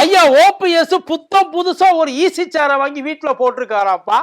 ஐயா ஓபிஎஸ் புத்தம் புதுசா ஒரு ஈசி சேரை வாங்கி வீட்டுல போட்டிருக்காராப்பா.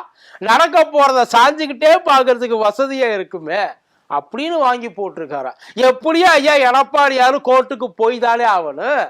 நடக்க போறத சாஞ்சுக்கிட்டே பாக்குறதுக்கு வசதியா இருக்குமே அப்படின்னு வாங்கி போட்டிருக்காரா. எப்படியும் ஐயா எடப்பாடியாரும் கோர்ட்டுக்கு போய் தானே ஆகணும்.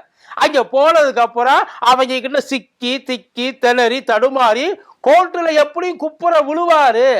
அங்க போனதுக்கு அப்புறம் அவங்க கிட்ட சிக்கி திக்கி திணறி தடுமாறி கோர்ட்டுல எப்படியும் குப்புற விழுவாரு.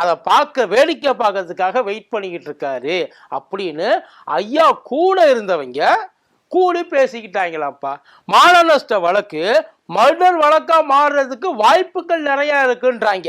அதை பார்க்க வேடிக்கை பார்க்கறதுக்காக வெயிட் பண்ணிக்கிட்டு இருக்காரு. அப்படின்னு ஐயா கூட இருந்தவங்க கூடி பேசிக்கிட்டாங்களாப்பா. மான நஷ்ட வழக்கு மர்டர் வழக்காக மாறுறதுக்கு வாய்ப்புகள் நிறையா இருக்குன்றாங்க.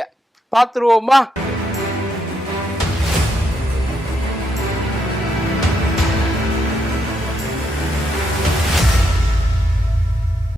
பார்த்துருவோமா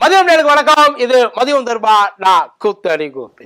மதியம் நேருக்கு வணக்கம். இது மதியம் தர்பா நான் கூத்தடி கூப்பி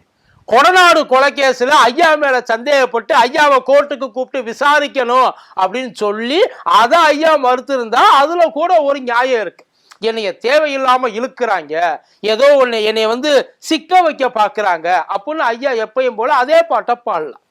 கொடநாடு கொலைகேஸ்ல ஐயா மேல சந்தேகப்பட்டு ஐயாவை கோர்ட்டுக்கு கூப்பிட்டு விசாரிக்கணும் அப்படின்னு சொல்லி அதை ஐயா மறுத்திருந்தா அதில் அதுல கூட ஒரு நியாயம் இருக்கு. என்னைய தேவையில்லாம இழுக்கிறாங்க. ஏதோ ஒண்ணு என்னை வந்து சிக்க வைக்க பாக்குறாங்க. அப்படின்னு ஐயா எப்பயும் போல அதே பாட்டை பாடலாம்.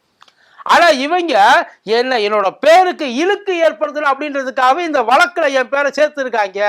ஆனா இவங்க என்ன என்னோட பேருக்கு இழுக்கு ஏற்படுத்தணும் அப்படின்றதுக்காக இந்த வழக்குல என் பேரை சேர்த்துருக்காங்க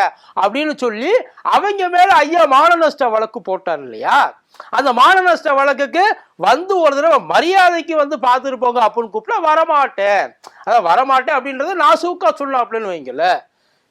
அப்படின்னு சொல்லி அவங்க மேல ஐயா மான நஷ்ட வழக்கு போட்டார் இல்லையா? அந்த மான நஷ்ட வழக்குக்கு வந்து ஒரு தடவை மரியாதைக்கு வந்து பார்த்துட்டு போங்க அப்படின்னு கூப்பிட்டா வரமாட்டேன். அதான் வரமாட்டேன் அப்படின்றத நான் சூக்கா சொல்லலாம் அப்படின்னு வைங்கல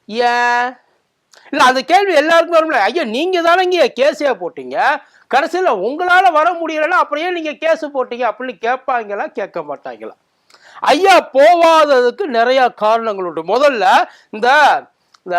ஏன்? இல்லை அந்த கேள்வி எல்லாருக்கும் வரும்ல. ஐயா நீங்க இங்கே கேஸே போட்டீங்க? கடைசியில உங்களால வர முடியலன்னா அப்படியே நீங்க கேஸு போட்டீங்க அப்படின்னு கேட்பாங்களா? கேட்க மாட்டாங்களா? ஐயா போவாததுக்கு நிறையா காரணங்கள் உண்டு. முதல்ல இந்த இந்த,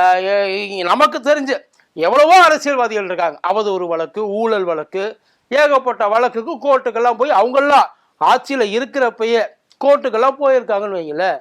நமக்கு தெரிஞ்சு எவ்வளவோ அரசியல்வாதிகள் இருக்காங்க. அவதூறு வழக்கு ஊழல் வழக்கு ஏகப்பட்ட வழக்குக்கு கோர்ட்டுக்கெல்லாம் போய் அவங்கெல்லாம் ஆட்சியில் இருக்கிறப்பயே கோர்ட்டுக்கெல்லாம் போயிருக்காங்கன்னு வைங்களேன்.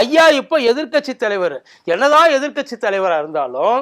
ஐயா இப்போ எதிர்க்கட்சி தலைவர். என்னதான் எதிர்க்கட்சி தலைவராக இருந்தாலும்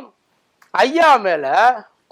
ஐயா மேலே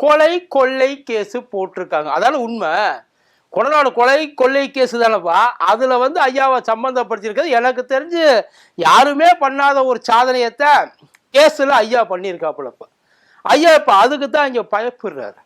கொலை கொள்ளை கேஸ் போட்டிருக்காங்க. அதால உண்மை. கொடநாடு கொலை கொள்ளை கேஸு தானப்பா. அதில் வந்து ஐயாவை சம்மந்தப்படுத்தியிருக்கிறது எனக்கு தெரிஞ்சு யாருமே பண்ணாத ஒரு சாதனையத்தை கேஸில் ஐயா பண்ணியிருக்காப்புலப்ப. ஐயா இப்ப அதுக்கு தான் இங்க பயப்படுறாரு.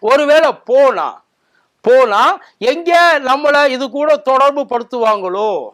ஒருவேளை போனா போனா எங்க நம்மளை இது கூட தொடர்பு படுத்துவாங்களோ?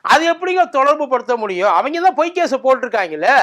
அது எப்படிங்க தொடர்பு படுத்த முடியும்? அவங்க தான் பொய் கேஸ் போட்டிருக்காங்களே.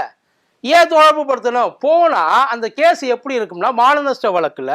ஏன் தொடர்பு படுத்தணும்? போனா அந்த கேஸ் எப்படி இருக்கும்னா மானநஷ்ட வழக்கில் வழக்குல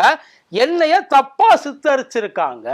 என்னைய தப்பா சித்தரிச்சிருக்காங்க.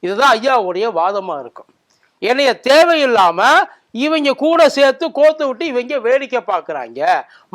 இதுதான் ஐயாவுடைய வாதமா இருக்கும். என்னைய தேவையில்லாம இவங்க கூட சேர்த்து கோத்து விட்டு இவங்க வேடிக்கை பார்க்குறாங்க.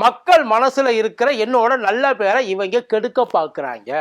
மக்கள் மனசில் இருக்கிற என்னோட நல்ல பேரை இவங்க கெடுக்க பார்க்குறாங்க.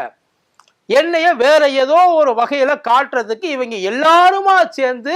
என்னைய வேற ஏதோ ஒரு வகையில் காட்டுறதுக்கு இவங்க எல்லாருமா சேர்ந்து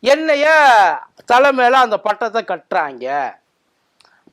என்னைய தலை மேலே அந்த பட்டத்தை கட்டுறாங்க.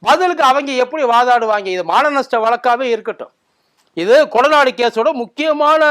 பதிலுக்கு அவங்க எப்படி வாதாடுவாங்க? இது மான நஷ்ட வழக்காகவே இருக்கட்டும். இது கொடநாடு கேஸோட முக்கியமான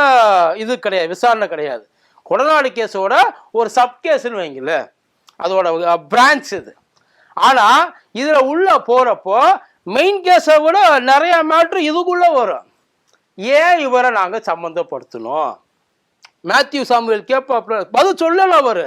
இது கிடையாது விசாரணை கிடையாது. கொடநாடு கேஸோட ஒரு சப் கேஸ்ன்னு வைங்கள அதோட பிரான்ச் இது. ஆனால் இதில் உள்ள போகிறப்போ மெயின் கேஸை விட நிறைய மேட்ரு இதுக்குள்ளே வரும். ஏன் இவரை நாங்கள் சம்மந்தப்படுத்தணும் மேத்யூ சாமுவேல் கேட்பாப்புல பதில் சொல்லலை அவர்.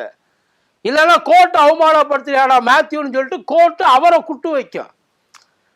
இல்லைன்னா கோர்ட்டை அவமானப்படுத்துறியாடா மேத்யூன்னு சொல்லிட்டு கோர்ட்டு அவரை குட்டு வைக்கும்.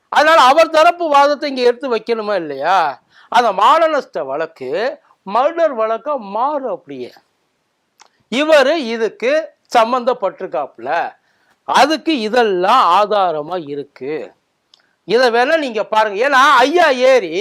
அதனால் அவர் தரப்பு வாதத்தை இங்கே எடுத்து வைக்கணுமா இல்லையா? அந்த மான வழக்கு மர்டர் வழக்கம் மாறும் அப்படியே. இவர் இதுக்கு சம்மந்தப்பட்டிருக்காப்புல அதுக்கு இதெல்லாம் ஆதாரமாக இருக்கு. இதை வேணா நீங்கள் பாருங்கள் ஏன்னா ஐயா ஏறி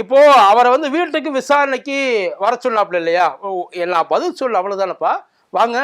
இப்போ அவரை வந்து வீட்டுக்கு விசாரணைக்கு வர சொன்னாப்புல இல்லையா? ஓ, நான் பதில் சொல்ல அவ்வளோதானப்பா வாங்க.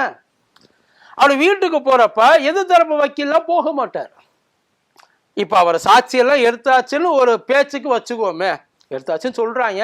அவர் வீட்டுக்கு போகிறப்ப எது தரப்பு வக்கீல்லாம் போக மாட்டார். இப்போ அவர் சாட்சியெல்லாம் எடுத்தாச்சுன்னு ஒரு பேச்சுக்கு வச்சுக்குவோமே எடுத்தாச்சுன்னு சொல்கிறாங்க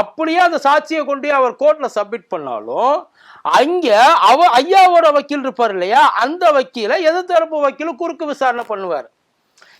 அப்படியே அந்த சாட்சியை கொண்டு அவர் கோர்ட்டில் சப்மிட் பண்ணாலும் அங்க அவ ஐயாவோட வக்கீல் இருப்பார் இல்லையா? அந்த வக்கீலை எதிர்த்தரப்பு தரப்பு வக்கீலும் குறுக்கு விசாரணை பண்ணுவார்.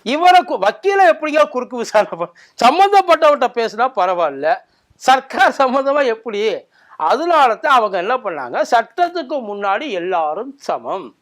இவரை கு- வக்கீலை எப்படிங்க குறுக்கு விசாரணை பண்ண சம்மந்தப்பட்டவர்கிட்ட பேசினா பரவாயில்ல. சர்க்கார் சம்மந்தமா எப்படி? அதனால தான் அவங்க என்ன பண்ணாங்க? சட்டத்துக்கு முன்னாடி எல்லாரும் சமம்.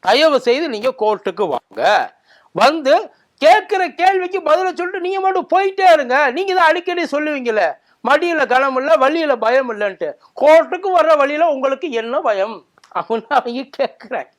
தயவு செய்து நீங்க கோர்ட்டுக்கு வாங்க. வந்து கேட்குற கேள்விக்கு பதில சொல்லிட்டு நீங்க மட்டும் போயிட்டே இருங்க. நீங்க தான் அடிக்கடி சொல்லுவீங்களே. மடியில் கனம் இல்லை வழியில் பயம் இல்லைன்ட்டு. கோர்ட்டுக்கு வர்ற வழியில் உங்களுக்கு என்ன பயம்? அப்படின்னு அவங்க கேட்குறாங்க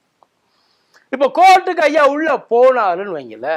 இப்போ கோர்ட்டுக்கு ஐயா உள்ளே போனாருன்னு வைங்கள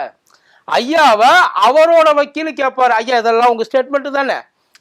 ஐயாவை அவரோட வக்கீல் கேட்பார் ஐயா இதெல்லாம் உங்கள் ஸ்டேட்மெண்ட்டு தானே?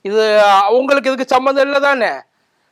இது உங்களுக்கு இதுக்கு சம்மந்தம் இல்லை தானே?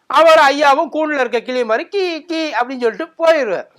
அவர் ஐயாவும் கூண்டில் இருக்க கிளி மாதிரி கீ கீ அப்படின்னு சொல்லிட்டு போயிடுவார்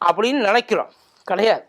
அப்படின்னு நினைக்கிறோம். கிடையாது.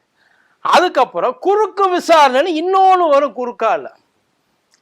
அதுக்கப்புறம் குறுக்கு விசாரணைன்னு இன்னொன்று வரும்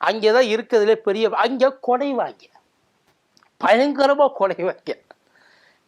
அங்கே தான் இருக்கிறதுல பெரிய அங்கே கொடைவாங்க பயங்கரமா கொடைவாங்க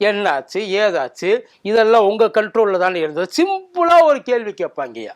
என்னாச்சு ஏதாச்சு இதெல்லாம் உங்கள் கண்ட்ரோலில் தானே இருந்தது. சிம்பிளாக ஒரு கேள்வி கேட்பாங்கய்யா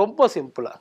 ரொம்ப சிம்பிளாக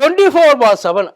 டுவெண்ட்டி ஃபோர் பார் செவன்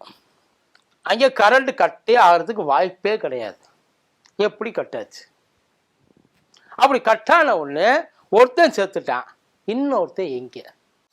அங்கே கரண்ட் கட்டே ஆகிறதுக்கு வாய்ப்பே கிடையாது. எப்படி கட்டாச்சு? அப்படி கட்டான ஒன்று ஒருத்தன் செத்துட்டான். இன்னொருத்தன் எங்கே?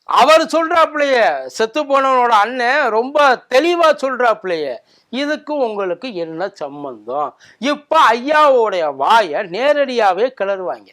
அவர் சொல்றாப்புலையே செத்து போனவனோட அண்ணன் ரொம்ப தெளிவா சொல்றாப்புலையே இதுக்கு உங்களுக்கு என்ன சம்பந்தம்? இப்ப ஐயாவோடைய வாயை நேரடியாவே கிளறுவாங்க.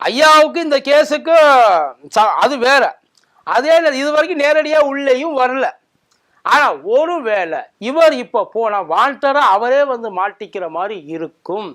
ஐயாவுக்கு இந்த கேஸுக்கு அது வேற. அதே இது வரைக்கும் நேரடியா உள்ளேயும் வரல. ஆனா ஒருவேளை இவர் இப்ப போனா வாண்டரா அவரே வந்து மாட்டிக்கிற மாதிரி இருக்கும்.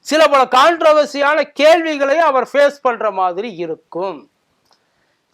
சில பல கான்ட்ரவர்சியான கேள்விகளையும் அவர் ஃபேஸ் பண்ற மாதிரி இருக்கும்.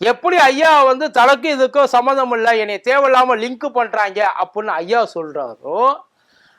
எப்படி ஐயா வந்து தனக்கு இதுக்கும் சம்மந்தம் இல்லை? என்னை தேவையில்லாமல் லிங்க் பண்ணுறாங்க அப்படின்னு ஐயா சொல்கிறாரோ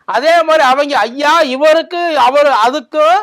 அதே மாதிரி அவங்க ஐயா இவருக்கு அவர் அதுக்கும்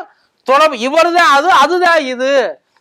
தொடர்பு இவர் தான் அது அதுதான் இது.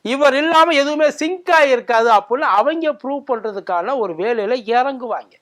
இவர் இல்லாமல் எதுவுமே சிங்க் ஆகியிருக்காது அப்படின்னு அவங்க ப்ரூவ் பண்ணுறதுக்கான ஒரு வேலையில் இறங்குவாங்க.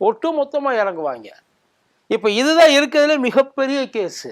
ஒட்டு மொத்தமாக இறங்குவாங்க. இப்போ இதுதான் இருக்கிறதுல மிகப்பெரிய கேஸு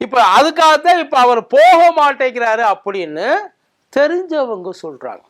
இப்போ அதுக்காகத்தான் இப்போ அவர் போக மாட்டேங்கிறாரு அப்படின்னு தெரிஞ்சவங்க சொல்கிறாங்க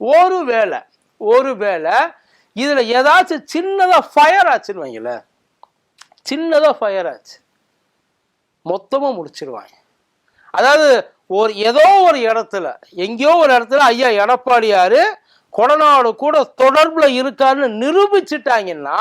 ஒரு வேளை ஒரு வேளை இதில் ஏதாச்சும் சின்னதாக ஃபயர் ஆச்சுன்னு வைங்களேன். சின்னதாக ஃபயர் ஆச்சு. மொத்தமாக முடிச்சிருவாங்க. அதாவது ஒரு ஏதோ ஒரு இடத்துல எங்கேயோ ஒரு இடத்துல ஐயா எடப்பாடியார் கொடநாடு கூட தொடர்பில் இருக்காருன்னு நிரூபிச்சிட்டாங்கன்னா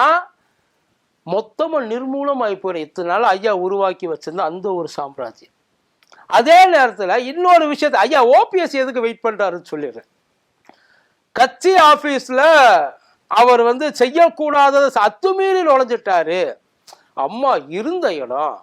மொத்தமாக நிர்மூலமாகி போயிடும். இத்தனை நாள் ஐயா உருவாக்கி வச்சிருந்த அந்த ஒரு சாம்ராஜ்யம். அதே நேரத்தில் இன்னொரு விஷயத்தை ஐயா ஓபிஎஸ் எதுக்கு வெயிட் பண்ணுறாருன்னு சொல்லிடுறேன் கட்சி ஆஃபீஸில் அவர் வந்து செய்யக்கூடாததை அத்துமீறி நுழைஞ்சிட்டாரு. அம்மா இருந்த இடம்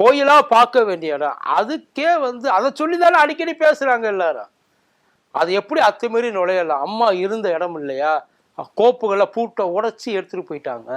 கோயிலாக பார்க்க வேண்டிய இடம் அதுக்கே வந்து அதை சொல்லி தானே அடிக்கடி பேசுகிறாங்க எல்லாரும். அது எப்படி அத்துமீறி நுழையலாம்? அம்மா இருந்த இடம் இல்லையா? கோப்புகளை பூட்டை உடைச்சி எடுத்துகிட்டு போயிட்டாங்க.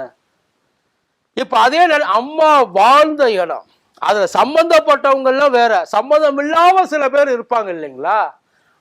இப்போ அதே நேரம் அம்மா வாழ்ந்த இடம் அதுல சம்பந்தப்பட்டவங்கெல்லாம் வேற. சம்மந்தம் இல்லாம சில பேர் இருப்பாங்க இல்லைங்களா?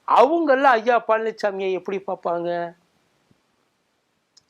அவங்கெல்லாம் ஐயா பழனிசாமியை எப்படி பார்ப்பாங்க?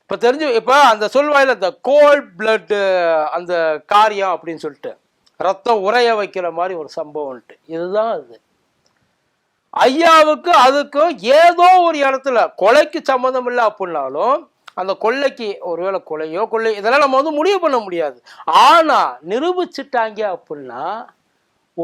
இப்போ தெரிஞ்சு இப்போ அந்த சொல்வாயில இந்த கோல்ட் பிளட்டு அந்த காரியம் அப்படின்னு சொல்லிட்டு ரத்தம் உறைய வைக்கிற மாதிரி ஒரு சம்பவம்ட்டு இதுதான் அது. ஐயாவுக்கு அதுக்கும் ஏதோ ஒரு இடத்துல கொலைக்கு சம்மந்தம் இல்லை அப்படின்னாலும் அந்த கொள்ளைக்கு ஒருவேளை கொலையோ கொள்ளை இதெல்லாம் நம்ம வந்து முடிவு பண்ண முடியாது. ஆனால் நிரூபிச்சிட்டாங்க அப்படின்னா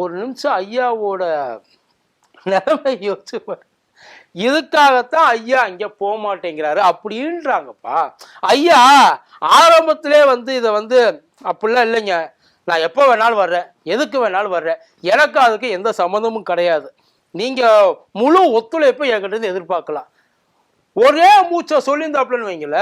ஒரு நிமிஷம் ஐயாவோட நிலைமை யோசிச்சு இதுக்காகத்தான் ஐயா அங்கே போக மாட்டேங்கிறாரு அப்படின்றாங்கப்பா. ஐயா ஆரம்பத்திலே வந்து இதை வந்து அப்படிலாம் இல்லைங்க. நான் எப்போ வேணாலும் வர்றேன். எதுக்கு வேணாலும் வர்றேன். எனக்கு அதுக்கு எந்த சம்மந்தமும் கிடையாது. நீங்கள் முழு ஒத்துழைப்பை என்கிட்ட இருந்து எதிர்பார்க்கலாம். ஒரே மூச்சை சொல்லியிருந்தாப்புலன்னு வைங்கள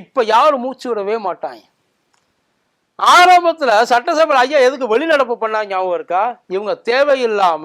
இப்ப யாரும் மூச்சு விடவே மாட்டாங்க. ஆரம்பத்தில் சட்டசபையில் ஐயா எதுக்கு வெளிநடப்பு பண்ணாங்க ஞாபகம் இருக்கா? இவங்க தேவையில்லாம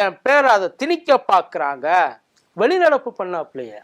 என் பேரை அதை திணிக்க பார்க்குறாங்க. வெளிநடப்பு பண்ணாப்லையே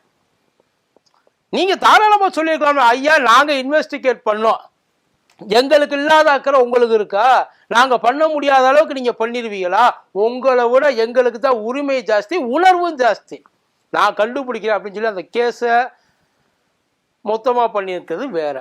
நீங்க தாராளமா சொல்லியிருக்கலாமே ஐயா நாங்க இன்வெஸ்டிகேட் பண்ணோம். எங்களுக்கு இல்லாத அக்கறை உங்களுக்கு இருக்கா? நாங்க பண்ண முடியாத அளவுக்கு நீங்க பண்ணிடுவீங்களா உங்களை விட எங்களுக்கு தான் உரிமை ஜாஸ்தி உணர்வும் ஜாஸ்தி. நான் கண்டுபிடிக்கிறேன் அப்படின்னு சொல்லி அந்த கேஸை மொத்தமாக பண்ணியிருக்கிறது வேற.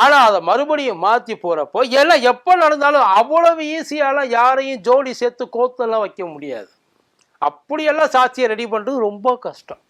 ஆனால் அதை மறுபடியும் மாற்றி போகிறப்போ எல்லாம் எப்போ நடந்தாலும் அவ்வளவு ஈஸியாலாம் யாரையும் ஜோடி சேர்த்து கோத்தெல்லாம் வைக்க முடியாது. அப்படியெல்லாம் சாட்சியை ரெடி பண்ணுறது ரொம்ப கஷ்டம்.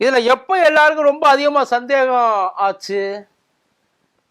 இதில் எப்போ எல்லாருக்கும் ரொம்ப அதிகமாக சந்தேகம் ஆச்சு?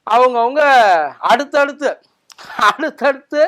அவங்கவுங்க அடுத்தடுத்து அடுத்தடுத்து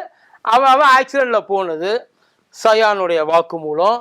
அவன் அவன் ஆக்சிடெண்ட்டில் போனது சயானுடைய வாக்குமூலம்.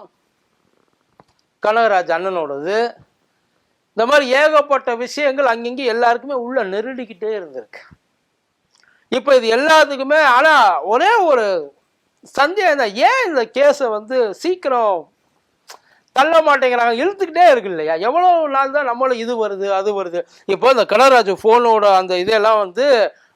கனகராஜ் அண்ணனோடது. இந்த மாதிரி ஏகப்பட்ட விஷயங்கள் அங்கங்கே எல்லாருக்குமே உள்ள நெருடிக்கிட்டே இருந்திருக்கு. இப்போ இது எல்லாத்துக்குமே ஆனால் ஒரே ஒரு சந்தேகம் தான் ஏன் இந்த கேஸை வந்து சீக்கிரம் தள்ள மாட்டேங்கிறாங்க? இழுத்துக்கிட்டே இருக்கு இல்லையா? எவ்வளோ நாள் தான் நம்மளும் இது வருது அது வருது. இப்போ இந்த கனகராஜ் ஃபோனோட அந்த இதெல்லாம் வந்து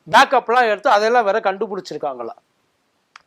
பேக்கப்லாம் எடுத்து அதெல்லாம் வேற கண்டுபிடிச்சிருக்காங்களா?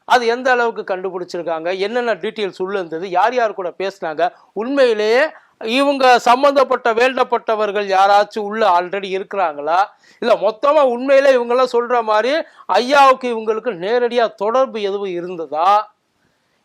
அது எந்த அளவுக்கு கண்டுபிடிச்சிருக்காங்க? என்னென்ன டீட்டெயில்ஸ் உள்ளே இருந்தது? யார் யார் கூட பேசினாங்க? உண்மையிலேயே இவங்க சம்பந்தப்பட்ட வேண்டப்பட்டவர்கள் யாராச்சும் உள்ள ஆல்ரெடி இருக்கிறாங்களா? இல்ல மொத்தமா உண்மையிலே இவங்கெல்லாம் சொல்ற மாதிரி ஐயாவுக்கு இவங்களுக்கு நேரடியா தொடர்பு எதுவும் இருந்ததா?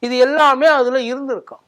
இது எல்லாமே அதுல இருந்திருக்கும்.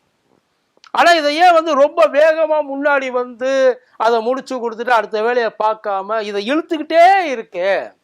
ஆனா இதை ஏன் வந்து ரொம்ப வேகமா முன்னாடி வந்து அதை முடிச்சு கொடுத்துட்டு அடுத்த வேலையை பார்க்காம இதை இழுத்துக்கிட்டே இருக்கேன்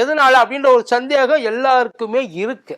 எதனால அப்படின்ற ஒரு சந்தேகம் எல்லாருக்குமே இருக்கு.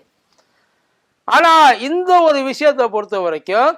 ஆனால் இந்த ஒரு விஷயத்தை பொறுத்த வரைக்கும்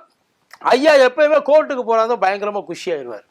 ஐயா எப்பயுமே கோர்ட்டுக்கு போறாங்க பயங்கரமாக குஷி ஆயிடுவார்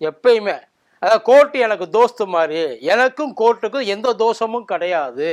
எப்பயுமே. அதாவது கோர்ட்டு எனக்கு தோஸ்து மாதிரி எனக்கும் கோர்ட்டுக்கும் எந்த தோஷமும் கிடையாது.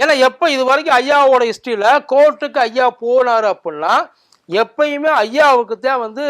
ஏன்னா எப்போ இது வரைக்கும் ஐயாவோட ஹிஸ்ட்ரியில் கோர்ட்டுக்கு ஐயா போனார் அப்படின்னா எப்பயுமே ஐயாவுக்கு தான் வந்து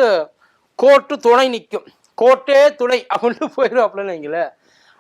கோர்ட்டு துணை நிற்கும் கோர்ட்டே துணை அப்படின்னு போயிடும் அப்படின்னு வைங்களேன்.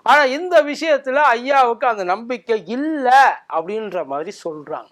ஆனால் இந்த விஷயத்தில் ஐயாவுக்கு அந்த நம்பிக்கை இல்லை அப்படின்ற மாதிரி சொல்கிறாங்க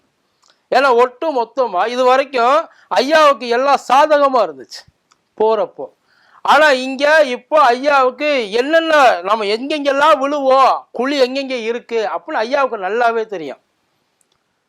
ஏன்னா ஒட்டு மொத்தமாக இது வரைக்கும் ஐயாவுக்கு எல்லாம் சாதகமாக இருந்துச்சு போகிறப்போ ஆனால் இங்கே இப்போ ஐயாவுக்கு என்னென்ன நம்ம எங்கெங்கெல்லாம் விழுவோம் குழி எங்கெங்கே இருக்குது அப்படின்னு ஐயாவுக்கு நல்லாவே தெரியும்.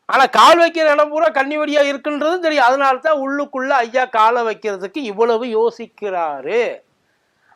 ஆனால் கால் வைக்கிற இடம் பூரா கண்ணி வழியாக இருக்குன்றதும் தெரியும். அதனால தான் உள்ளுக்குள்ள ஐயா காலை வைக்கிறதுக்கு இவ்வளவு யோசிக்கிறாரு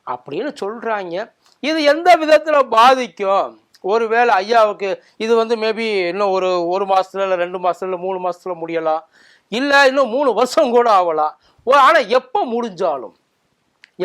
அப்படின்னு சொல்கிறாங்க இது எந்த விதத்தில் பாதிக்கும்? ஒருவேளை ஐயாவுக்கு இது வந்து மேபி இன்னும் ஒரு ஒரு மாதத்துல இல்லை ரெண்டு மாதத்துல இல்லை மூணு மாதத்துல முடியலாம். இல்லை இன்னும் மூணு வருஷம் கூட ஆகலாம். ஆனால் எப்போ முடிஞ்சாலும்?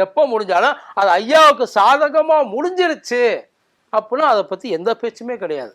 எப்போ முடிஞ்சாலும் அது ஐயாவுக்கு சாதகமாக முடிஞ்சிருச்சு அப்படின்னா அதை பற்றி எந்த பேச்சுமே கிடையாது.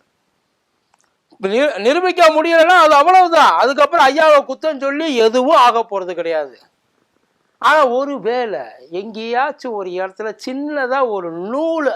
நிரூபிக்க முடியலைன்னா அது அவ்வளவுதான். அதுக்கப்புறம் ஐயாவை குத்தம் சொல்லி எதுவும் ஆக போகிறது கிடையாது. ஆனால் ஒரு வேளை எங்கேயாச்சும் ஒரு இடத்துல சின்னதாக ஒரு நூல்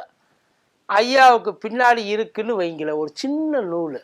ஐயாவுக்கு பின்னாடி இருக்குன்னு வைங்கள ஒரு சின்ன நூல்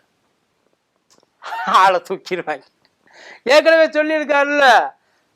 ஆளை தூக்கிடுவாங்க. ஏற்கனவே சொல்லியிருக்காருல்ல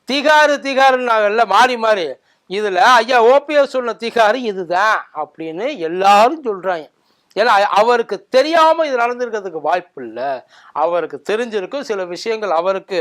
திகாரு திகாருன்னாங்கல்ல மாறி மாறி. இதில் ஐயா ஓபிஎஸ் சொன்ன திகாரு இதுதான் அப்படின்னு எல்லாரும் சொல்கிறாங்க ஏன்னா அவருக்கு தெரியாமல் இது நடந்திருக்கிறதுக்கு வாய்ப்பு இல்லை. அவருக்கு தெரிஞ்சிருக்கும் சில விஷயங்கள் அவருக்கு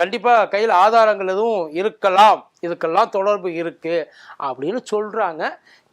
கண்டிப்பாக கையில் ஆதாரங்கள் எதுவும் இருக்கலாம். இதுக்கெல்லாம் தொடர்பு இருக்குது அப்படின்னு சொல்கிறாங்க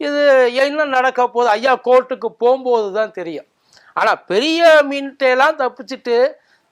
இது என்ன நடக்க போகுது? ஐயா கோர்ட்டுக்கு போகும்போது தான் தெரியும். ஆனால் பெரிய மீன்கிட்டையெல்லாம் தப்பிச்சிட்டு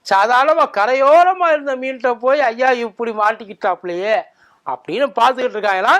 சாதாரணமாக கரையோரமாக இருந்த மீன்கிட்ட போய் ஐயா இப்படி மாட்டிக்கிட்டாப்லையே அப்படின்னு பார்த்துக்கிட்டு இருக்காங்கன்னா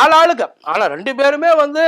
ஆளாளுக்கு ஆனால் ரெண்டு பேருமே வந்து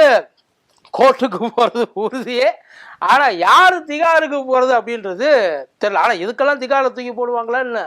கோர்ட்டுக்கு போகிறது உறுதியே. ஆனால் யார் திகாருக்கு போகிறது அப்படின்றது தெரியல. ஆனால் இதுக்கெல்லாம் திகாரில் தூக்கி போடுவாங்களா என்ன?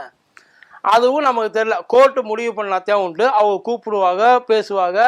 அதுவும் நமக்கு தெரியல. கோர்ட்டு முடிவு பண்ணாதான் உண்டு. அவங்க கூப்பிடுவாங்க பேசுவாங்க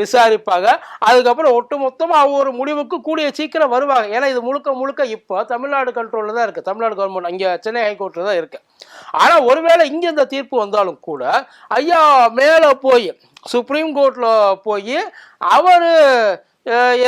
விசாரிப்பாங்க. அதுக்கப்புறம் ஒட்டு மொத்தமாக அவங்க ஒரு முடிவுக்கு கூடிய சீக்கிரம் வருவாங்க. ஏன்னா இது முழுக்க முழுக்க இப்போ தமிழ்நாடு கண்ட்ரோலில் தான் இருக்குது தமிழ்நாடு கவர்மெண்ட் இங்கே சென்னை ஹைகோர்ட்டில் தான் இருக்குது ஆனால் ஒருவேளை இங்கே இந்த தீர்ப்பு வந்தாலும் கூட ஐயா மேலே போய் சுப்ரீம் கோர்ட்டில் போய் அவர்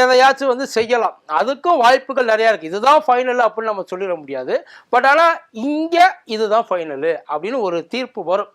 எதையாச்சும் வந்து செய்யலாம். அதுக்கும் வாய்ப்புகள் நிறையா இருக்குது இதுதான் ஃபைனல் அப்படின்னு நம்ம சொல்லிட முடியாது. பட் ஆனால் இங்கே இதுதான் ஃபைனலு அப்படின்னு ஒரு தீர்ப்பு வரும்.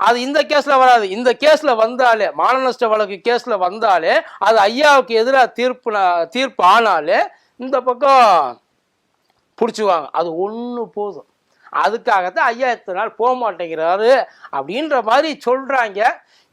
அது இந்த கேஸில் வராது. இந்த கேஸில் வந்தாலே மான நஷ்ட வழக்கு கேஸில் வந்தாலே அது ஐயாவுக்கு எதிராக தீர்ப்பு தீர்ப்பு ஆனாலே இந்த பக்கம் பிடிச்சிவாங்க அது ஒன்று போதும். அதுக்காகத்தான் ஐயா இத்தனை நாள் போக மாட்டேங்கிறாரு அப்படின்ற மாதிரி சொல்கிறாங்க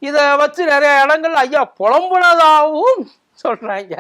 இதை வச்சு நிறைய இடங்கள் ஐயா புலம்புனதாகவும் சொல்கிறாங்க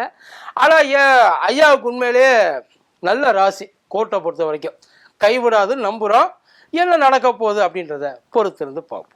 ஆனால் ஐயாவுக்கு உண்மையிலேயே நல்ல ராசி கோட்டை பொறுத்த வரைக்கும். கைவிடாது நம்புகிறோம் என்ன நடக்க போகுது அப்படின்றத பொறுத்திருந்து பார்ப்போம்.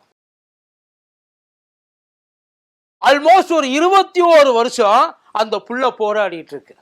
ஆல்மோஸ்ட் ஒரு இருபத்தி ஓரு வருஷம் அந்த புள்ள போராடிட்டு இருக்கு.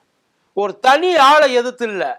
ஒரு தனி ஆளை எதிர்த்து இல்லை.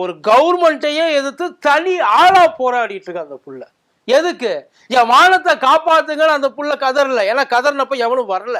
ஒரு கவர்மெண்ட்டையே எதிர்த்து தனி ஆளா போராடிட்டு இருக்கு அந்த புள்ள. எதுக்கு? என் வானத்தை காப்பாத்துங்கன்னு அந்த புள்ள கதறல. ஏன்னா கதறினப்ப எவனும் வரல.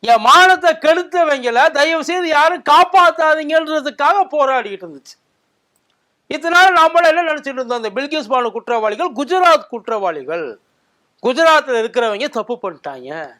என் மானத்தை கெடுத்தவங்கள தயவு செய்து யாரும் காப்பாத்தாதீங்கன்றதுக்காக போராடிட்டு இருந்துச்சு. இதனால நம்மள என்ன நினைச்சிட்டு இருந்தோம்? அந்த பில்கிஸ் பானு குற்றவாளிகள் குஜராத் குற்றவாளிகள். குஜராத்தில் இருக்கிறவங்க தப்பு பண்ணிட்டாங்க.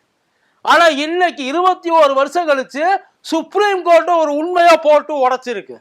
ஆனா இன்னைக்கு இருபத்தி ஓரு வருஷம் கழிச்சு சுப்ரீம் கோர்ட்டு ஒரு உண்மையா போட்டு உடைச்சிருக்கு.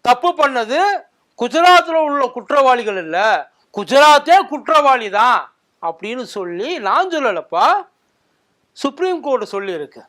தப்பு பண்ணது குஜராத்தில் உள்ள குற்றவாளிகள் இல்லை. குஜராத்தே குற்றவாளி தான் அப்படின்னு சொல்லி நான் சொல்லலப்பா. சுப்ரீம் கோர்ட் சொல்லியிருக்கு.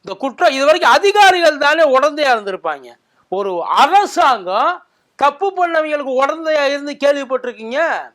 இந்த குற்றம் இது வரைக்கும் அதிகாரிகள் தானே உடந்தையா இருந்திருப்பாங்க. ஒரு அரசாங்கம் தப்பு பண்ணவங்களுக்கு உடந்தையா இருந்து கேள்விப்பட்டிருக்கீங்க?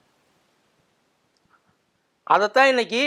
அதைத்தான் இன்னைக்கு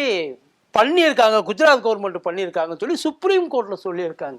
பண்ணியிருக்காங்க. குஜராத் கவர்மெண்ட் பண்ணியிருக்காங்கன்னு சொல்லி சுப்ரீம் கோர்ட்ல சொல்லியிருக்காங்க.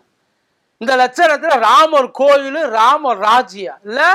இந்த லட்சணத்தில் ராமர் கோயில் ராமர் ராஜ்யம் இல்லை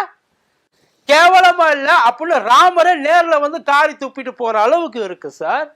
கேவலமா இல்லை அப்படின்னு ராமரை நேரில் வந்து காரி துப்பிட்டு போகிற அளவுக்கு இருக்கு சார்.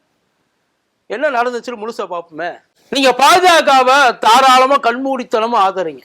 என்ன நடந்துச்சுன்னு முழுசா பார்ப்போமே நீங்க பாஜகவை தாராளமா கண்மூடித்தனமா ஆதரிங்க.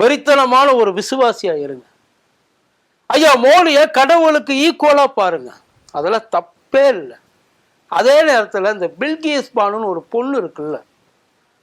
வெறித்தனமான ஒரு விசுவாசியா இருங்க. ஐயா மோடிய கடவுளுக்கு ஈக்குவலா பாருங்க. அதெல்லாம் தப்பே இல்லை. அதே நேரத்தில் இந்த பில்கிஸ் பானுன்னு ஒரு பொண்ணு இருக்குல்ல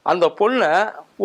அந்த பொண்ணை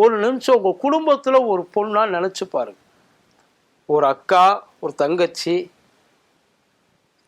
ஒரு நிமிஷம் உங்க குடும்பத்துல ஒரு பொண்ணா நினைச்சு பாருங்க. ஒரு அக்கா ஒரு தங்கச்சி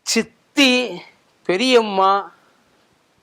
சித்தி பெரியம்மா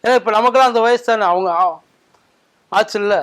ஏன்னா இப்போ நமக்கெல்லாம் அந்த வயசு தானே? அவங்க ஆச்சு இல்லை.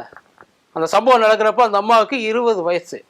அந்த சம்பவம் நடக்கிறப்ப அந்த அம்மாவுக்கு இருபது வயசு.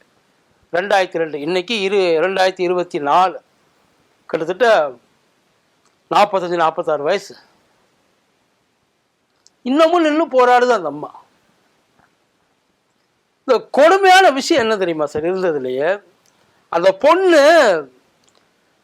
ரெண்டாயிரத்தி ரெண்டு இன்றைக்கி இரு ரெண்டாயிரத்தி இருபத்தி நாலு. கிட்டத்தட்ட நாற்பத்தஞ்சு நாற்பத்தாறு வயசு. இன்னமும் நின்று போராடுது அந்த அம்மா. இந்த கொடுமையான விஷயம் என்ன தெரியுமா சார்? இருந்ததுலையே அந்த பொண்ணு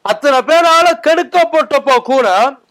அத்தனை பேரால் கெடுக்கப்பட்டப்போ கூட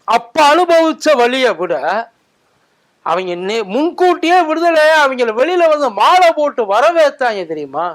அப்ப அனுபவிச்ச வழியை விட அவங்க நே- முன்கூட்டியே விடுதலை அவங்கள வெளியில வந்து மாலை போட்டு வரவேத்தாங்க தெரியுமா?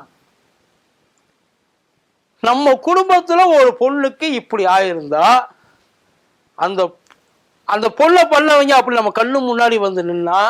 நம்ம குடும்பத்துல ஒரு பொண்ணுக்கு இப்படி ஆயிருந்தா அந்த அந்த பொண்ணை பண்ணவங்க அப்படி நம்ம கண்ணு முன்னாடி வந்து நின்னா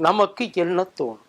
நமக்கு என்ன தோணும்?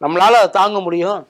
நம்மளால அதை தாங்க முடியும்?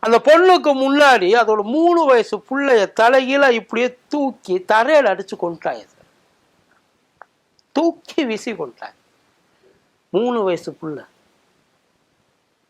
அந்த பொண்ணுக்கு முன்னாடி அதோட மூணு வயசு பிள்ளைய தலைகீழ இப்படியே தூக்கி தரையில அடிச்சு கொண்டுட்டாங்க சார் தூக்கி வீசி கொண்டுட்டாங்க மூணு வயசு புள்ள.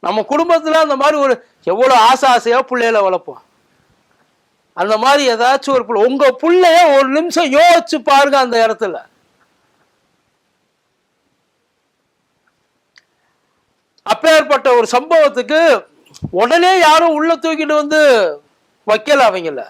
நம்ம குடும்பத்துல அந்த மாதிரி ஒரு எவ்வளவு ஆசை ஆசையா பிள்ளையில வளர்ப்போம். அந்த மாதிரி ஏதாச்சும் ஒரு பிள்ளை. உங்க பிள்ளைய ஒரு நிமிஷம் யோசிச்சு பாருங்க அந்த இடத்துல. அப்பேற்பட்ட ஒரு சம்பவத்துக்கு உடனே யாரும் உள்ள தூக்கிட்டு வந்து வைக்கல அவங்கள.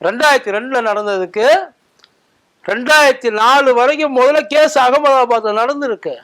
ரெண்டாயிரத்தி ரெண்டுல நடந்ததுக்கு ரெண்டாயிரத்தி நாலு வரைக்கும் முதல்ல கேஸ் அகமதாபாத்ல நடந்திருக்கு.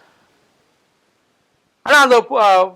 ஆனா அந்த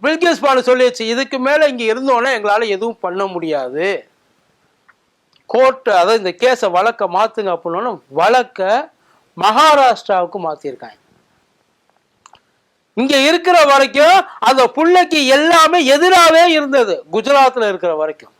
பில்கேஸ் பானு சொல்லிடுச்சு இதுக்கு மேல இங்க இருந்தோன்னே எங்களால எதுவும் பண்ண முடியாது. கோர்ட் அதாவது இந்த கேஸை வழக்க மாத்துங்க அப்படின்னா வழக்க மகாராஷ்டிராவுக்கு மாத்திருக்காங்க. இங்க இருக்கிற வரைக்கும் அந்த புள்ளைக்கு எல்லாமே எதிராவே இருந்தது. குஜராத்ல இருக்கிற வரைக்கும்.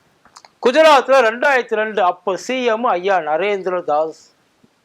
குஜராத்ல ரெண்டாயிரத்தி ரெண்டு அப்ப சிஎம் ஐயா நரேந்திர தாஸ்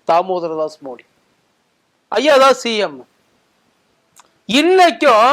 தாமோதர தாஸ் மோடி. ஐயா தான் சிஎம் இன்னைக்கும்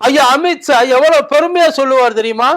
ஐயா அமித்ஷா எவ்வளவு பெருமையா சொல்லுவார் தெரியுமா?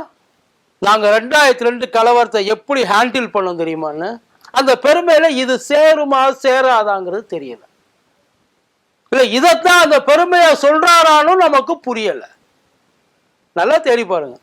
நாங்க ரெண்டாயிரத்தி ரெண்டு கலவரத்தை எப்படி ஹேண்டில் பண்ணோம் தெரியுமான்னு? அந்த பெருமையில இது சேருமா சேராதாங்கிறது தெரியல. இல்லை இதைத்தான் அந்த பெருமையை சொல்கிறாரானும் நமக்கு புரியலை. நல்லா தேடி பாருங்க.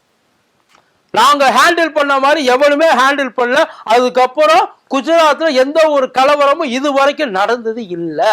நாங்கள் ஹேண்டில் பண்ண மாதிரி எவனுமே ஹேண்டில் பண்ணல. அதுக்கப்புறம் குஜராத்தில் எந்த ஒரு கலவரமும் இது வரைக்கும் நடந்தது இல்லை.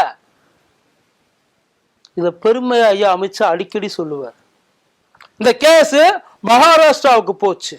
இதை பெருமையா ஐயா அமித்ஷா அடிக்கடி சொல்லுவார். இந்த கேஸ் மகாராஷ்டிராவுக்கு போச்சு.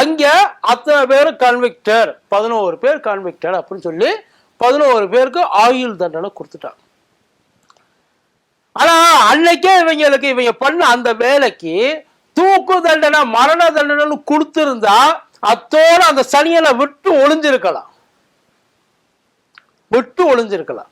அங்கே அத்தனை பேர் கன்விக்டர் பதினோரு பேர் கன்விக்டர் அப்படின்னு சொல்லி பதினோரு பேருக்கு ஆயுள் தண்டனை கொடுத்துட்டாங்க. ஆனா அன்னைக்கே இவங்களுக்கு இவங்க பண்ண அந்த வேலைக்கு தூக்கு தண்டனை மரண தண்டனை கொடுத்திருந்தா அத்தோட அந்த சனியனை விட்டு ஒளிஞ்சிருக்கலாம். விட்டு ஒளிஞ்சிருக்கலாம்.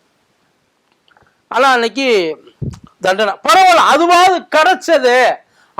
ஆனா அன்னைக்கு தண்டனை. பரவாயில்ல அதுவாவது கிடைச்சது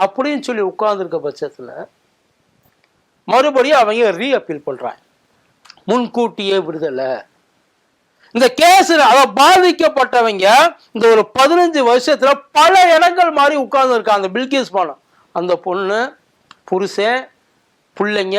அப்படின்னு சொல்லி உட்கார்ந்துருக்க பட்சத்தில் மறுபடியும் அவங்க ரீ அப்பீல் பண்றாங்க. முன்கூட்டியே விடுதலை. இந்த கேஸ்ல அவ பாதிக்கப்பட்டவங்க இந்த ஒரு பதினஞ்சு வருஷத்துல பல இடங்கள் மாதிரி உட்கார்ந்து இருக்காங்க அந்த பில்கேஸ் பணம் அந்த பொண்ணு புருஷன் பிள்ளைங்க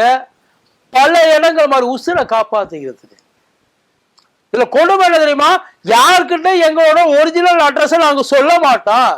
பல இடங்கள் மாதிரி உசுரை காப்பாத்துகிறதுக்கு. இதுல கொடுமை என்ன தெரியுமா? யாருக்கிட்ட எங்களோட ஒரிஜினல் அட்ரஸ் நாங்க சொல்ல மாட்டோம்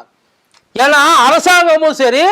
ஏன்னா அரசாங்கமும் சரி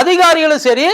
அதிகாரிகளும் சரி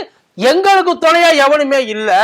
எங்களுக்கு துணையா எவனுமே இல்லை.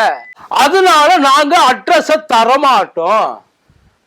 அதனால நாங்க அட்ரஸ தரமாட்டோம்.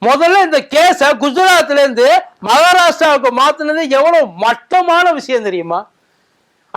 முதல்ல இந்த கேஸ குஜராத்ல இருந்து மகாராஷ்டிராவுக்கு மாத்தினது எவ்வளவு மட்டமான விஷயம் தெரியுமா?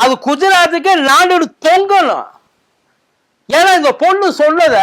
அது குஜராத்துக்கே நாடு தொங்கணும். ஏன்னா இந்த பொண்ணு சொன்னத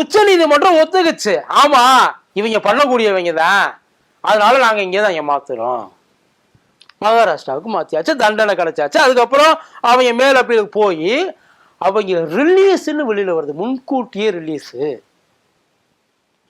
உச்ச நீதிமன்றம் ஒத்துக்குச்சு. ஆமா இவங்க பண்ணக்கூடியவங்க தான். அதனால நாங்க இங்கே தான் இங்க மாத்துறோம். மகாராஷ்டிராவுக்கு மாத்தியாச்சு தண்டனை கிடைச்சாச்சு. அதுக்கப்புறம் அவங்க மேல் அப்பீலுக்கு போய் அவங்க ரிலீஸ்ன்னு வெளியில வருது. முன்கூட்டியே ரிலீஸு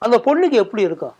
அந்த பொண்ணுக்கு எப்படி இருக்கும்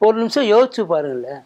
ஒரு நிமிஷம் யோசிச்சு பாருங்களேன்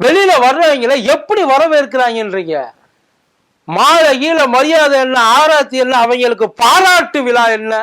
வெளியில வர்றவங்கள எப்படி வரவேற்கிறாங்கன்றீங்க? மாலை கீழ மரியாதை என்ன ஆராய்ச்சி என்ன அவங்களுக்கு பாராட்டு விழா என்ன?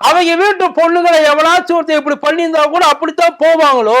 அவங்க வீட்டு பொண்ணுங்களை எவனாச்சும் ஒருத்தர் இப்படி பண்ணியிருந்தா கூட அப்படித்தான் போவாங்களோ?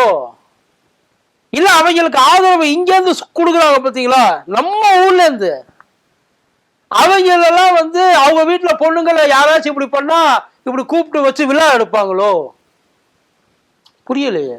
இல்ல அவங்களுக்கு ஆதரவு இங்கேருந்து கொடுக்குறாங்க பார்த்தீங்களா? நம்ம ஊர்ல இருந்து அவங்களெல்லாம் வந்து அவங்க வீட்டில் பொண்ணுங்களை யாராச்சும் இப்படி பண்ணா இப்படி கூப்பிட்டு வச்சு விழா எடுப்பாங்களோ? புரியலையே.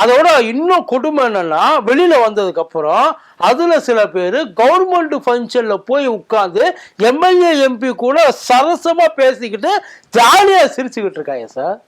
அதோட இன்னும் கொடுமை என்னன்னா வெளியில வந்ததுக்கு அப்புறம் அதுல சில பேர் கவர்மெண்ட் ஃபங்க்ஷன்ல போய் உட்காந்து எம்எல்ஏ எம்பி கூட சரசமா பேசிக்கிட்டு ஜாலியா சிரிச்சுக்கிட்டு இருக்காங்க சார்.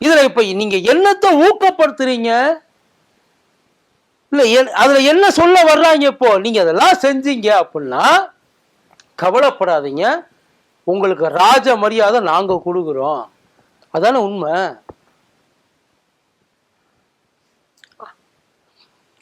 இதுல இப்ப நீங்க என்னத்தை ஊக்கப்படுத்துறீங்க? இல்ல என்- அதுல என்ன சொல்ல வர்றாங்க இப்போ? நீங்க அதெல்லாம் செஞ்சீங்க அப்படின்னா கவலைப்படாதீங்க. உங்களுக்கு ராஜ மரியாதை நாங்க கொடுக்குறோம். அதானே உண்மை?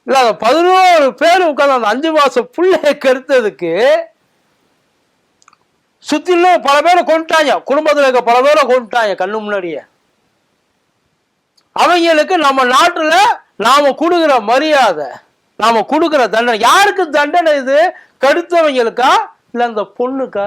இல்ல அந்த பதினோரு பேர் உட்கார்ந்து அந்த அஞ்சு மாசம் பிள்ளைய கெடுத்ததுக்கு சுத்திலும் பல பேரை கொண்டுட்டாங்க குடும்பத்தில் இருக்க பல பேரை கொண்டுட்டாங்க கண்ணு முன்னாடியே. அவங்களுக்கு நம்ம நாட்டுல நாம கொடுக்குற மரியாதை நாம கொடுக்குற தண்டனை. யாருக்கு தண்டனை இது? கடுத்தவங்களுக்கா? இல்ல அந்த பொண்ணுக்கா?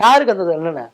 யாருக்கு அந்த என்னென்ன?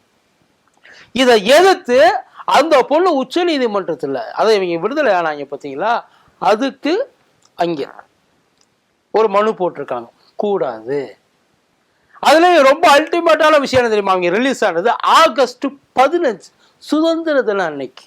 இதை எதிர்த்து அந்த பொண்ணு உச்ச நீதிமன்றத்தில் அதை இவங்க விடுதலை ஆனாங்க பார்த்தீங்களா அதுக்கு அங்கே ஒரு மனு போட்டிருக்காங்க. கூடாது. அதுலயும் ரொம்ப அல்டிமேட்டான விஷயம் என்ன தெரியுமா? அவங்க ரிலீஸ் ஆனது ஆகஸ்ட் பதினஞ்சு சுதந்திர தினம் அன்னைக்கு.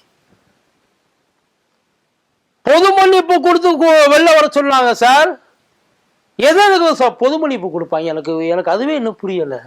பொது மன்னிப்பு கொடுத்து வெளில வர சொன்னாங்க சார். எதற்கு சார் பொது மன்னிப்பு கொடுப்பாங்க? எனக்கு எனக்கு அதுவே இன்னும் புரியலை.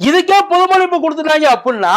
இதுக்கே பொது மன்னிப்பு கொடுத்துட்டாங்க அப்படின்னா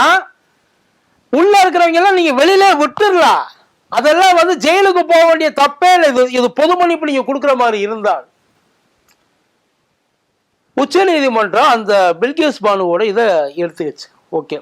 உள்ள இருக்கிறவங்க எல்லாம் நீங்க வெளியில விட்டுடலாம் அதெல்லாம் வந்து ஜெயிலுக்கு போக வேண்டிய தப்பே இல்லை. இது இது பொதுமன்னிப்பு நீங்க கொடுக்குற மாதிரி இருந்தால். உச்ச நீதிமன்றம் அந்த பில்கிஸ் பானுவோட இதை எடுத்துக்கிச்சு. ஓகே.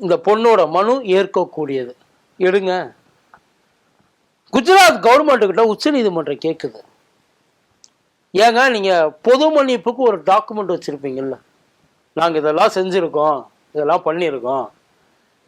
இந்த பொண்ணோட மனு ஏற்கக்கூடியது. எடுங்க. குஜராத் கவர்மெண்ட் கிட்ட உச்ச நீதிமன்றம் கேட்குது ஏங்க நீங்க பொது மன்னிப்புக்கு ஒரு டாக்குமெண்ட் வச்சிருப்பீங்கல்ல? நாங்கள் இதெல்லாம் செஞ்சுருக்கோம் இதெல்லாம் பண்ணியிருக்கோம்.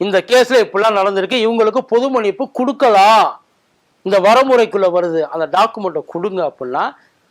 இந்த கேஸில் இப்படிலாம் நடந்திருக்கு இவங்களுக்கு பொது மன்னிப்பு கொடுக்கலாம். இந்த வரமுறைக்குள்ளே வருது அந்த டாக்குமெண்ட்டை கொடுங்க அப்படின்னா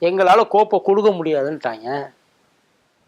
எங்களால் கோப்பை கொடுக்க முடியாதுன்ட்டாங்க.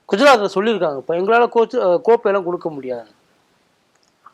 குஜராத்தில் சொல்லியிருக்காங்க இப்போ எங்களால் கோச்சு கோப்பையெல்லாம் கொடுக்க முடியாது.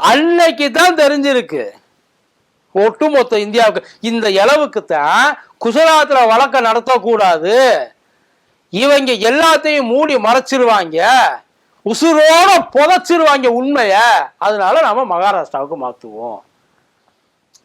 அன்னைக்கு தான் தெரிஞ்சிருக்கு. ஒட்டுமொத்த இந்தியாவுக்கு இந்த இளவுக்கு தான் குஜராத்தில் வழக்க நடத்தக்கூடாது. இவங்க எல்லாத்தையும் மூடி மறைச்சிருவாங்க. உசுரோட புதைச்சிருவாங்க உண்மைய. அதனால நாம மகாராஷ்டிராவுக்கு மாத்துவோம்.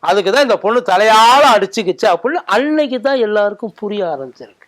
அதுக்கு தான் இந்த பொண்ணு தலையால அடிச்சுக்கிச்சு அப்படின்னு அன்னைக்கு தான் எல்லாருக்கும் புரிய ஆரம்பிச்சிருக்கு.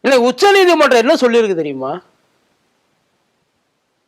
இல்லை உச்ச நீதிமன்றம் என்ன சொல்லியிருக்கு தெரியுமா?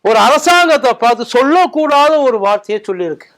ஒரு அரசாங்கத்தை பார்த்து சொல்லக்கூடாத ஒரு வார்த்தையை சொல்லியிருக்கு.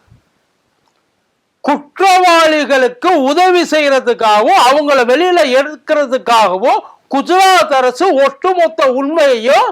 குற்றவாளிகளுக்கு உதவி செய்யறதுக்காகவும் அவங்கள வெளியில எடுக்கிறதுக்காகவும் குஜராத் அரசு ஒட்டுமொத்த உண்மையையும்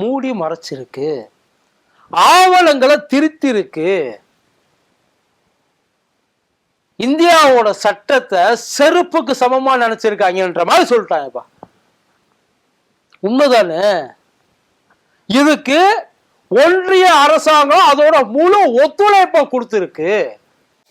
மூடி மறைச்சிருக்கு. ஆவணங்களை திருத்திருக்கு. இந்தியாவோட சட்டத்தை செருப்புக்கு சமமா நினைச்சிருக்காங்கன்ற மாதிரி சொல்லிட்டாங்கப்பா. உண்மைதானே? இதுக்கு ஒன்றிய அரசாங்கம் அதோட முழு ஒத்துழைப்பை கொடுத்துருக்கு.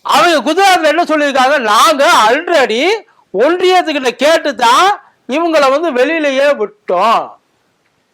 அவங்க குஜராத்ல என்ன சொல்லியிருக்காங்க? நாங்க ஆல்ரெடி ஒன்றியத்துக்கிட்ட கேட்டு தான் இவங்களை வந்து வெளியிலேயே விட்டோம்.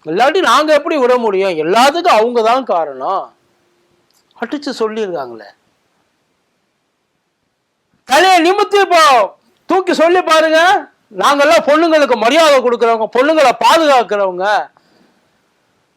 இல்லாட்டி நாங்க எப்படி விட முடியும்? எல்லாத்துக்கும் அவங்க தான் காரணம். அடிச்சு சொல்லியிருக்காங்களே. தலையை நிமித்தி இப்போ தூக்கி சொல்லி பாருங்க. நாங்கெல்லாம் பொண்ணுங்களுக்கு மரியாதை கொடுக்குறவங்க பொண்ணுங்களை பாதுகாக்கிறவங்க.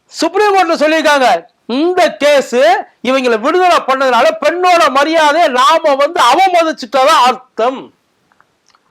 சுப்ரீம் கோர்ட்ல சொல்லியிருக்காங்க இந்த கேஸ் இவங்களை விடுதலை பண்ணதுனால பெண்ணோட மரியாதையை நாம வந்து அவமதிச்சுட்டதான் அர்த்தம்.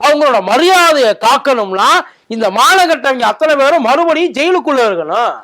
அவங்களோட மரியாதையை காக்கணும்னா இந்த மாநகட்டவங்க அத்தனை பேரும் மறுபடியும் ஜெயிலுக்குள்ள இருக்கணும்.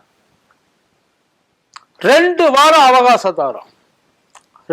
ரெண்டு வாரம் அவகாசம் தரோம்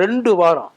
ரெண்டு வாரம்.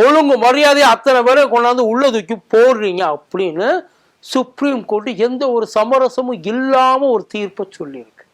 ஒழுங்கு மரியாதையை அத்தனை பேரும் கொண்டாந்து உள்ள தூக்கி போடுறீங்க அப்படின்னு சுப்ரீம் கோர்ட் எந்த ஒரு சமரசமும் இல்லாம ஒரு தீர்ப்பை சொல்லியிருக்கு.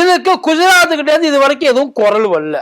இதுக்கு குஜராத்துக்கிட்டேருந்து இது வரைக்கும் எதுவும் குரல் வரல.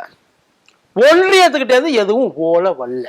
ஒன்றியத்துக்கிட்டேந்து எதுவும் ஓல வரல.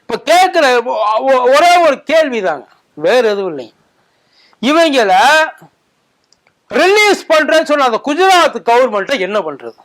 இப்ப கேட்கிற ஒரே ஒரு கேள்விதாங்க. வேற எதுவும் இல்லைங்க இவங்கள ரிலீஸ் பண்றேன்னு சொன்ன அந்த குஜராத் கவர்மெண்ட் என்ன பண்றது?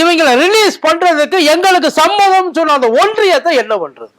இவங்களை ரிலீஸ் பண்றதுக்கு எங்களுக்கு சம்மதம் சொன்ன அந்த ஒன்றியத்தை என்ன பண்றது?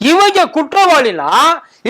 இவங்க குற்றவாளினா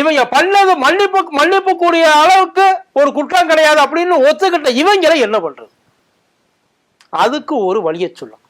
இவங்க பண்ணது மன்னிப்பு மன்னிப்பு கூடிய அளவுக்கு ஒரு குற்றம் கிடையாது அப்படின்னு ஒத்துக்கிட்ட இவங்களை என்ன பண்றது? அதுக்கு ஒரு வழிய சொல்லும்.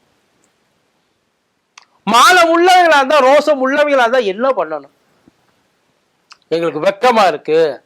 மாலம் உள்ளவங்களா இருந்தா ரோசம் உள்ளவங்களா இருந்தா என்ன பண்ணணும்? எங்களுக்கு வெக்கமா இருக்கு.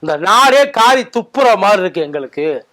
இந்த நாடே காரி துப்புற மாதிரி இருக்கு எங்களுக்கு.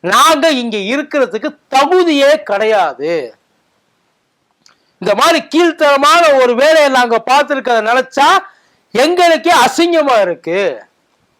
நாங்க இங்க இருக்கிறதுக்கு தகுதியே கிடையாது. இந்த மாதிரி கீழ்த்தரமான ஒரு வேலையை நாங்க பார்த்துருக்கத நினைச்சா எங்களுக்கே அசிங்கமா இருக்கு.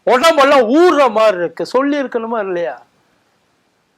உடம்பெல்லாம் ஊறுற மாதிரி இருக்கு. சொல்லி இருக்கணுமா இல்லையா?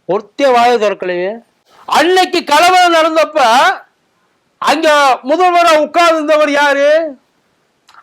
ஒருத்தே வாய திறக்கலையே. அன்னைக்கு கலவரம் நடந்தப்ப அங்க முதல்வரா உட்கார்ந்திருந்தவர் யாரு?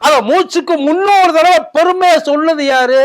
அத மூச்சுக்கு முன்னூறு தடவை பெருமையை சொன்னது யாரு?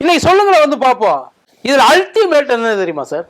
இன்னைக்கு சொல்லுங்களேன் வந்து பார்ப்போம். இதுல அல்டிமேட் என்ன தெரியுமா சார்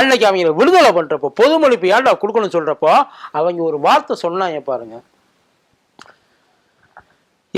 அன்னைக்கு அவங்க விடுதலை பண்றப்போ பொதுமொழிப்பு ஏன்டா கொடுக்கணும்னு சொல்றப்போ அவங்க ஒரு வார்த்தை சொன்னாங்க பாருங்க.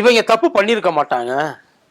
இவங்க தப்பு பண்ணியிருக்க மாட்டாங்க.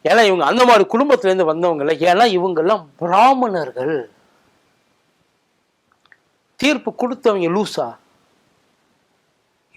ஏன்னா இவங்க அந்த மாதிரி குடும்பத்திலேருந்து வந்தவங்க இல்லை ஏன்னா இவங்கெல்லாம் பிராமணர்கள். தீர்ப்பு கொடுத்தவங்க லூசா.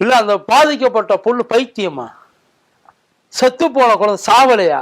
இல்லை அந்த பாதிக்கப்பட்ட பொண்ணு பைத்தியமா? செத்து போன குழந்தை சாவலையா?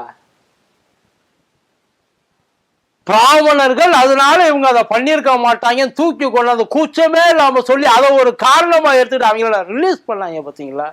பிராமணர்கள் அதனால இவங்க அதை பண்ணியிருக்க மாட்டாங்க. தூக்கி கொண்டாந்து கூச்சமே இல்லாம சொல்லி அதை ஒரு காரணமா எடுத்துட்டு அவங்கள ரிலீஸ் பண்ணாங்க பாத்தீங்களா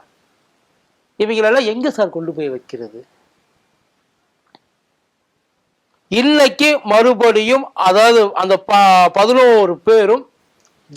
இவங்களெல்லாம் எங்க சார் கொண்டு போய் வைக்கிறது? இன்னைக்கு மறுபடியும் அதாவது அந்த ப பதினோரு பேரும்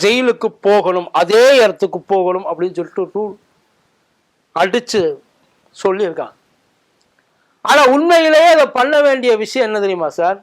ஜெயிலுக்கு போகணும் அதே இடத்துக்கு போகணும் அப்படின்னு சொல்லிட்டு ரூல் அடிச்சு சொல்லியிருக்காங்க. ஆனால் உண்மையிலேயே அதை பண்ண வேண்டிய விஷயம் என்ன தெரியுமா சார்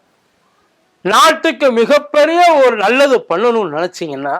நாட்டுக்கு மிகப்பெரிய ஒரு நல்லது பண்ணணும்னு நினச்சிங்கன்னா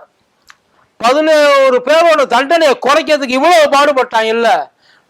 பதினோரு பேரோட தண்டனையை குறைக்கிறதுக்கு இவ்வளவு பாடுபட்டாங்க இல்லை?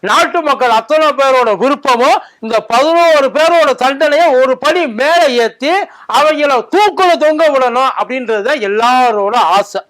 நாட்டு மக்கள் அத்தனை பேரோட விருப்பமும் இந்த பதினோரு பேரோட தண்டனையை ஒரு படி மேலே ஏற்றி அவங்கள தூக்குல தொங்க விடணும் அப்படின்றது தான் எல்லாரோட ஆசை.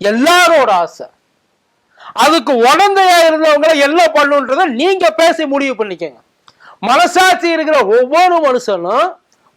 எல்லாரோட ஆசை. அதுக்கு உடந்தையா இருந்தவங்களை என்ன பண்ணுன்றத நீங்க பேசி முடிவு பண்ணிக்கங்க. மனசாட்சி இருக்கிற ஒவ்வொரு மனுஷனும்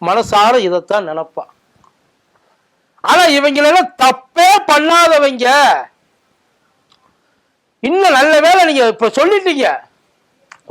மனசார இதைத்தான் நினைப்பான் ஆனா இவங்களெல்லாம் தப்பே பண்ணாதவங்க. இன்னும் நல்ல வேலை நீங்க இப்ப சொல்லிட்டீங்க.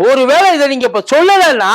ஒருவேளை இதை நீங்க இப்ப சொல்லலைன்னா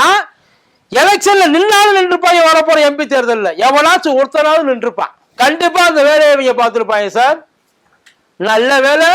எலெக்ஷன்ல நின்னாலும் நின்றுப்பாங்க வரப்போற எம்பி தேர்தல்ல. எவனாச்சும் ஒருத்தனாவது நின்றுப்பான். கண்டிப்பா அந்த வேலையை இவங்க பார்த்துருப்பாங்க சார். நல்ல வேலை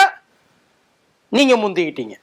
நீங்க முந்திக்கிட்டீங்க.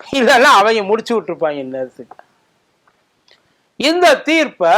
இதெல்லாம் அவங்க முடிச்சு விட்டுருப்பாங்க இந்நேரத்துக்கு இந்த தீர்ப்பை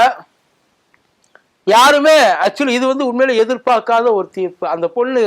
யாருமே ஆக்சுவலி இது வந்து உண்மையில எதிர்பார்க்காத ஒரு தீர்ப்பு. அந்த பொண்ணு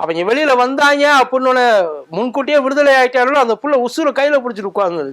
அவங்க வெளியில வந்தாங்க அப்படின்னு முன்கூட்டியே விடுதலை ஆயிட்டாலும் அந்த புள்ள உசுரை கையில பிடிச்சிட்டு உட்கார்ந்தது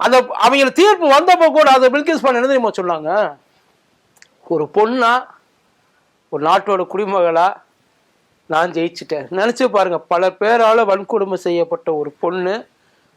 அந்த அவங்க தீர்ப்பு வந்தப்போ கூட அதை பில்கிஸ் பண்ண என்ன தெரியுமா சொன்னாங்க? ஒரு பொண்ணா ஒரு நாட்டோட குடிமகளா நான் ஜெயிச்சிட்டேன். நினச்சி பாருங்க பல பேரால வன்கொடுமை செய்யப்பட்ட ஒரு பொண்ணு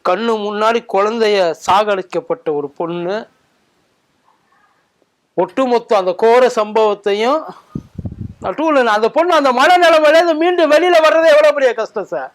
கண்ணு முன்னாடி குழந்தைய சாகடிக்கப்பட்ட ஒரு பொண்ணு ஒட்டுமொத்த அந்த கோர சம்பவத்தையும் டூல அந்த பொண்ணு அந்த மனநிலைமையிலேருந்து மீண்டும் வெளியில் வர்றது எவ்வளோ பெரிய கஷ்டம் சார்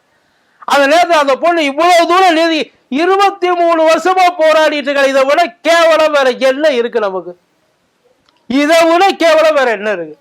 அந்த நேரத்தில் அந்த பொண்ணு இவ்வளோ தூரம் நீதி இருபத்தி மூணு வருஷமா போராடிட்டு இருக்க. இதை விட கேவலம் வேற என்ன இருக்கு நமக்கு? இதை விட கேவலம் வேற என்ன இருக்கு?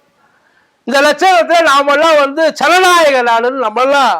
இந்த லட்சணத்தை நாமெல்லாம் வந்து ஜனநாயக நாடுன்னு நம்மெல்லாம்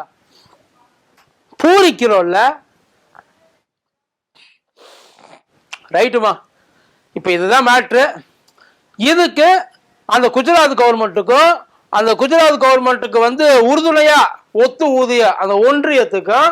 பூரிக்கிறோம்ல. ரைட்டுமா? இப்போ இதுதான் மேட்ரு இதுக்கு அந்த குஜராத் கவர்மெண்ட்டுக்கும் அந்த குஜராத் கவர்மெண்ட்டுக்கு வந்து உறுதுணையா ஒத்து ஊதிய அந்த ஒன்றியத்துக்கும்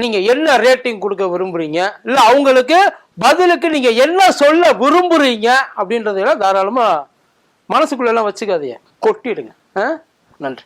நீங்க என்ன ரேட்டிங் கொடுக்க விரும்புறீங்க? இல்ல அவங்களுக்கு பதிலுக்கு நீங்க என்ன சொல்ல விரும்புறீங்க? அப்படின்றதெல்லாம் தாராளமா மனசுக்குள்ள எல்லாம் வச்சுக்காதீங்க. கொட்டிடுங்க ஆ? நன்றி